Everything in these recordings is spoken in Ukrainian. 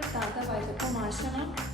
Так, давайте помашемо.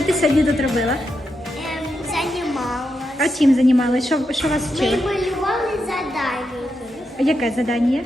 Що ти сьогодні тут робила? Ем, займалась. А чим займалася? Що, що вас Ми малювали задання. А Яке завдання?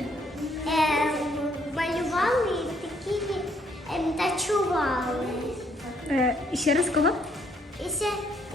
Ем, малювали такі ем, тачували. Е, ще раз кого? І ще,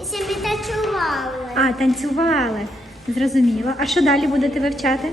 і ще ми тачували. А, танцювали. Зрозуміло. А що далі будете вивчати?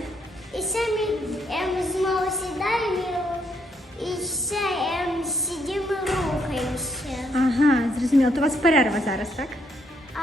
Зрозуміло. То у вас перерва зараз, так? А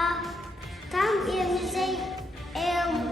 там ем, вже, ем,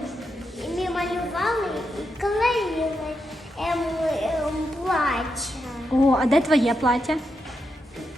і ми малювали і клеїли ем, ем, плача. О, а де твоє плаття?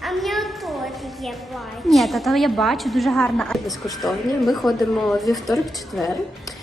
А в мене тут є плача. Ні, та то я бачу, дуже гарно. безкоштовні. Ми ходимо вівторок, четвер. Е,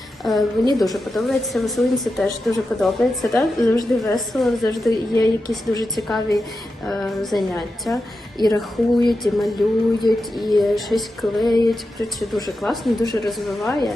Мені дуже подобається. Веселинці теж дуже подобається. Так? Завжди весело, завжди є якісь дуже цікаві е, заняття. І рахують, і малюють, і щось клеють. Коротше, дуже класно, дуже розвиває.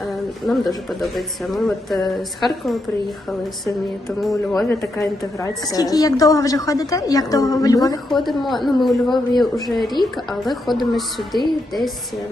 Е, Нам дуже подобається. Ми от е, з Харкова приїхали самі, тому у Львові така інтеграція. Скільки як довго вже ходите? Як довго ви в Львові? Ми ходимо, ну ми у Львові вже рік, але ходимо сюди десь е,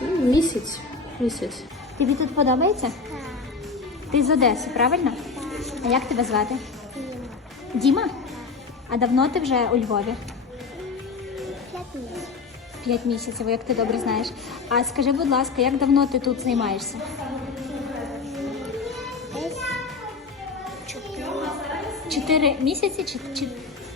ну, місяць. Місяць. Тобі тут подобається? Ти з Одеси, правильно? А як тебе звати? Діма? А давно ти вже у Львові? П'ять місяців, як ти добре знаєш. А скажи, будь ласка, як давно ти тут займаєшся? Чотири місяці чи, чи...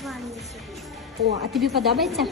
Два місяці. О, а тобі подобається?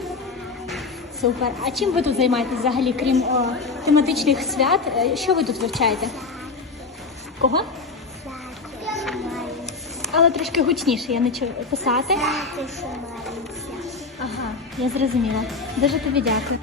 Супер. А чим ви тут займаєтесь взагалі, крім о, тематичних свят? Е, Що ви тут вивчаєте? Кого? Але трошки гучніше, я не чую. Писати? Ага, я зрозуміла. Дуже тобі дякую.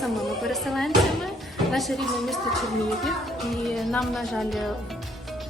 Самими переселенцями, наше рідне місто Чернігів, і нам, на жаль,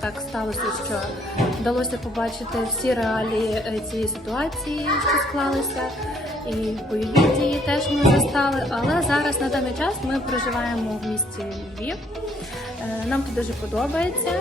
так сталося, що вдалося побачити всі реалії е, цієї ситуації, що склалися, і бойові дії теж ми застали. Але зараз на даний час ми проживаємо в місті Львів. Е, Нам тут дуже подобається.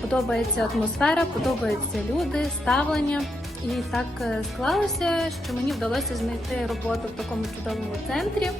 Подобається атмосфера, подобаються люди, ставлення. І так е, склалося, що мені вдалося знайти роботу в такому чудовому центрі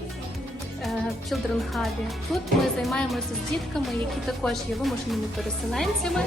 Children Hub. Тут ми займаємося з дітками, які також є вимушеними переселенцями.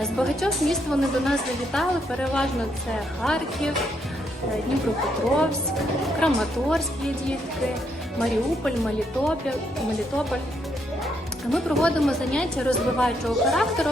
Е, З багатьох міст вони до нас завітали. Переважно це Харків, е, Дніпропетровськ, Краматорськ є дітки, Маріуполь, Мелітополь. Ми проводимо заняття розвиваючого характеру,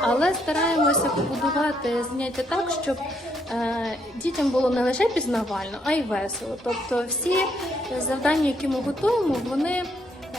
але стараємося побудувати заняття так, щоб е, дітям було не лише пізнавально, а й весело. Тобто всі завдання, які ми готуємо, вони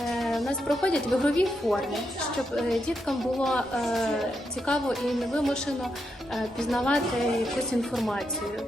е, у нас проходять в ігровій формі, щоб е, діткам було е, цікаво і невимушено е, пізнавати якусь інформацію,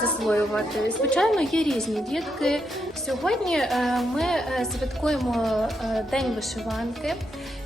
засвоювати. Звичайно, є різні дітки. Сьогодні е, ми е, святкуємо е, День вишиванки.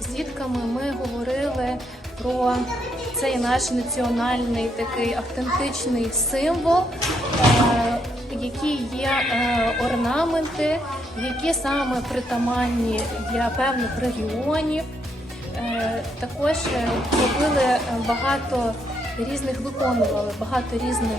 З дітками ми говорили про цей наш національний такий автентичний символ. Які є е, орнаменти, які саме притаманні для певних регіонів. Е, також е, робили багато різних, виконували багато різних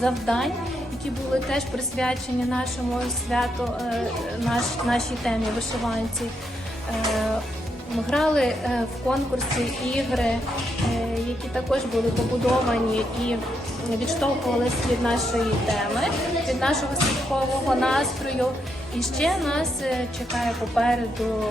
завдань, які були теж присвячені нашому святу, наш, нашій темі вишиванці. Ми грали е, в конкурсі ігри, е, які також були побудовані і відштовхувалися від нашої теми, від нашого святкового настрою. І ще нас е, чекає попереду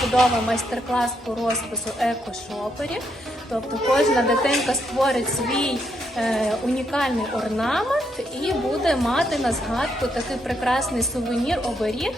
чудовий майстер-клас по розпису екошоперів. Тобто кожна дитинка створить свій е, унікальний орнамент і буде мати на згадку такий прекрасний сувенір, оберіг,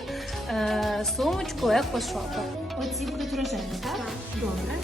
е, сумочку екошопер. Оці будуть рожеві, так? Добре.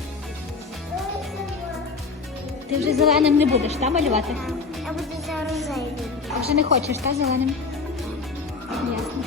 Ти вже зеленим не будеш, так, малювати? Я буду за розейду. А вже не хочеш, так, зеленим? Ясно.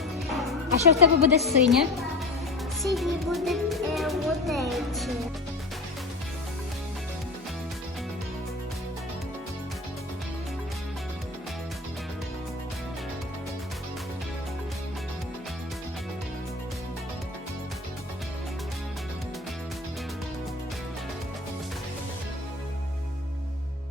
А що в тебе буде синє? Сьогодні буде е, эти.